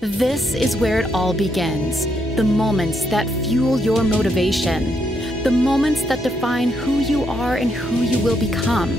This is where it all begins the moments that fuel your motivation, the moments that define who you are and who you will become.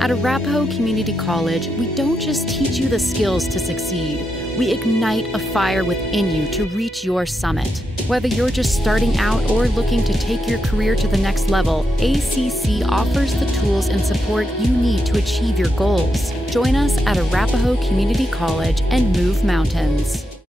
At Arapahoe Community College, we don't just teach you the skills to succeed, we ignite a fire within you to reach your summit. Whether you're just starting out or looking to take your career to the next level, ACC offers the tools and support you need to achieve your goals. Join us at Arapahoe Community College and move mountains.